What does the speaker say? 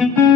Mm-hmm.